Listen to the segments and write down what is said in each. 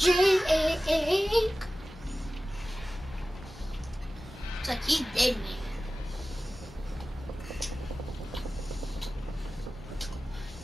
Jake. It's like he's dead, man.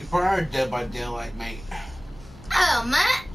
You probably are dead by daylight, mate. Oh, man.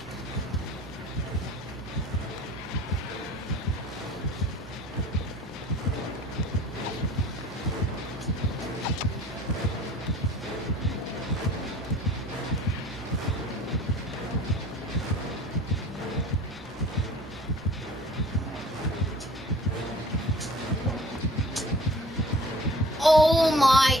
Oh my.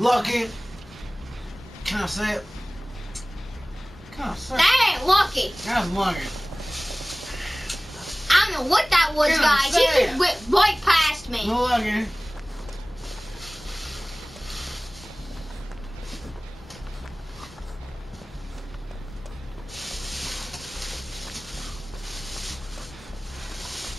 Lucky. Can I say it? Can I say it? That ain't lucky. That's lucky. I don't know what that was, Yeah, guys. He just went right past me. No lucky.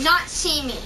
Did not see me?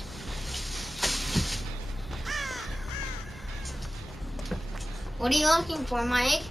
What are you looking for, Mike?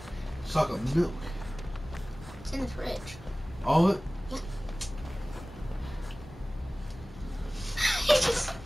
Suck a milk. It's in the fridge. All of it? just.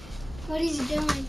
What is he doing?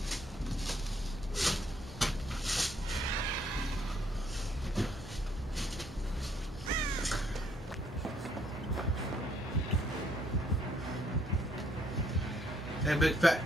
Hey, big fat.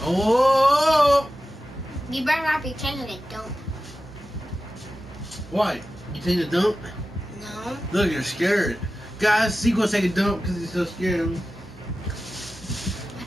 Oh! You better not be taking it. Don't. Why? You take a dump? No. Look, you're scared. Guys, Sequel's take a dump because he's so scared. I'm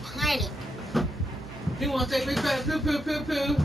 hiding. He wants to take big fat poo poo poo poo.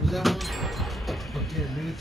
Was that one? Okay, dude.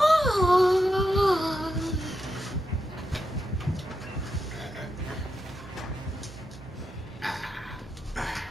Oh.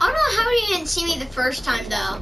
I don't know how you didn't see me the first time though.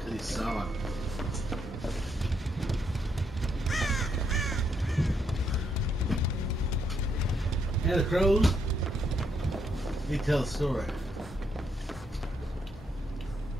Cause he saw it. Yeah, the crows. They tell a story.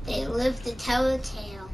They live to tell a tale.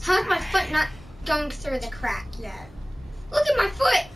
How's my foot not going through the crack yet? Look at my foot.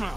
Dang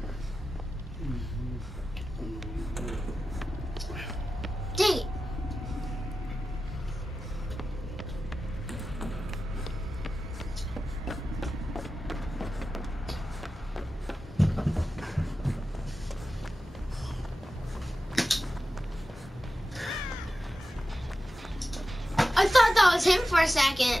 I thought that was him for a second.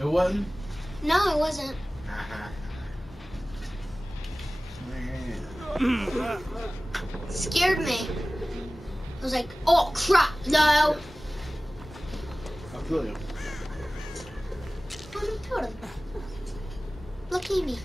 It wasn't? No, it wasn't. scared me. I was like, oh crap, no. I feel you. No, totem. Look at me.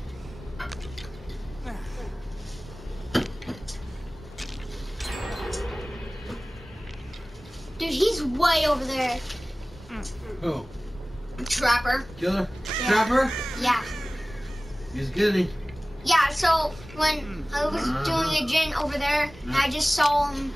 Dude, he's way over there. Who? Trapper. Killer? Yeah. Trapper? Yeah. He's getting. Yeah, so when hmm. I was uh-huh. doing a gen over there, I uh-huh. just saw him,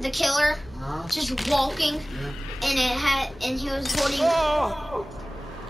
the killer, Uh, just walking, yeah. and it had, and he was holding, oh.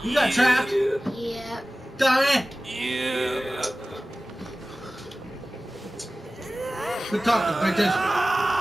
You got trapped? yeah. Tommy! Good talking, pay attention.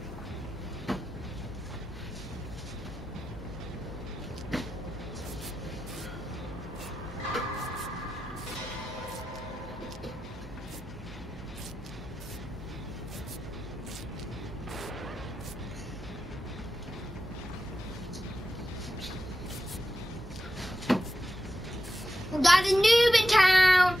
We got a noob in town.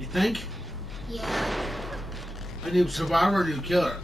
You think? Yeah, A new survivor or a new killer?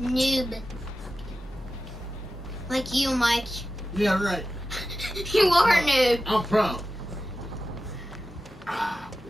noob. Like you, Mike. Yeah, right. you are a noob. I'm pro.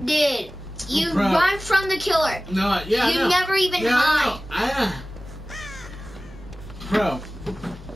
Dude, you run from the killer. No, yeah, you know. never even yeah, hide. Know. I am. Pro.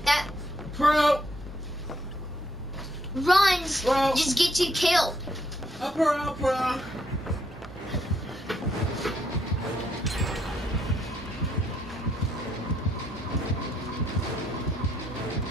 That Pro. Runs Pro. just get you killed. Pro, pro.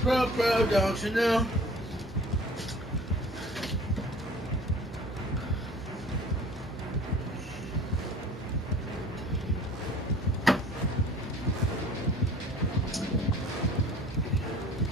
Pro, pro, don't you know?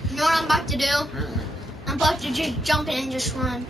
You know what I'm about to do? About to just jump in and just run.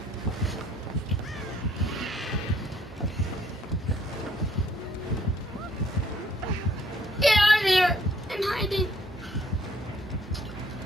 Get out of there! I'm hiding.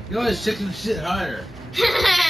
You always some shit higher.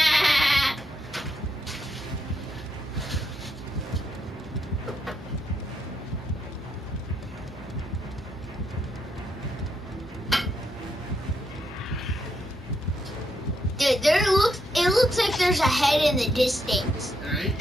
there's a head in the distance. Alright?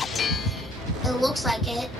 It looks like it.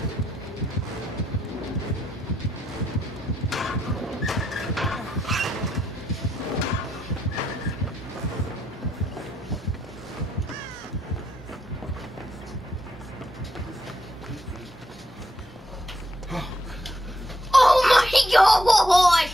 Oh my god!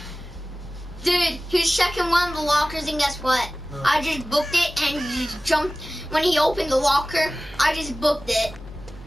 Dude, he was checking one of the lockers and guess what? Huh. I just booked it and just jumped when he opened the locker, I just booked it.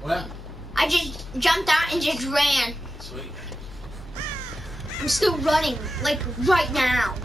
What? I just jumped out and just ran. Sweet. I'm still running, like right now.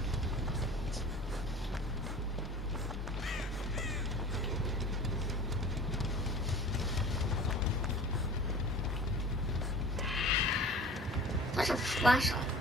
That's a flashlight.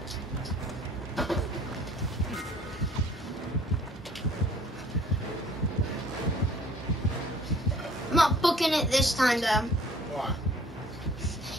Not it this time though. Why?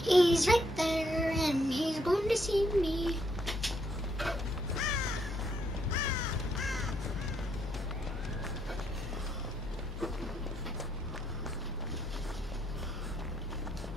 He's right there and he's going to see me.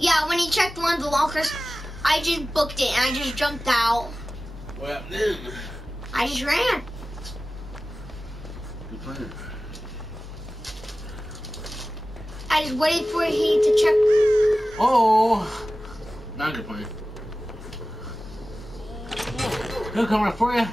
Yeah, when he checked one of the lockers, I just booked it and I just jumped out. What happened then? I just ran. Good plan. I just waited for he to check. Oh! Not a good plan. He'll come right for you.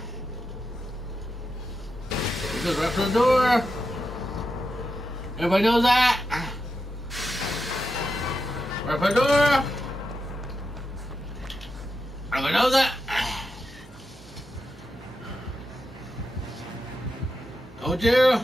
He goes right for the door. Everybody knows that. Right by door. Everybody knows that. Told you.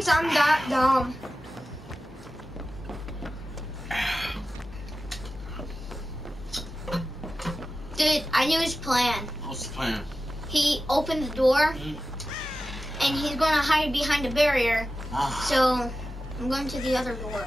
Thinks I'm that dumb. Dude, I knew his plan. What's the plan? He opened the door, Mm. and he's gonna hide behind a barrier. Ah. So I'm going to the other door.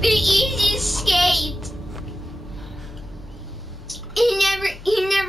The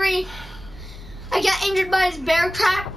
I got injured by his bear trap,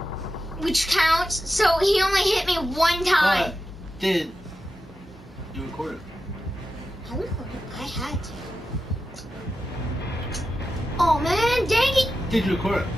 which counts. So he only hit me one time. But did you record it? I recorded. I had to. Oh man, dang it! Did you record it?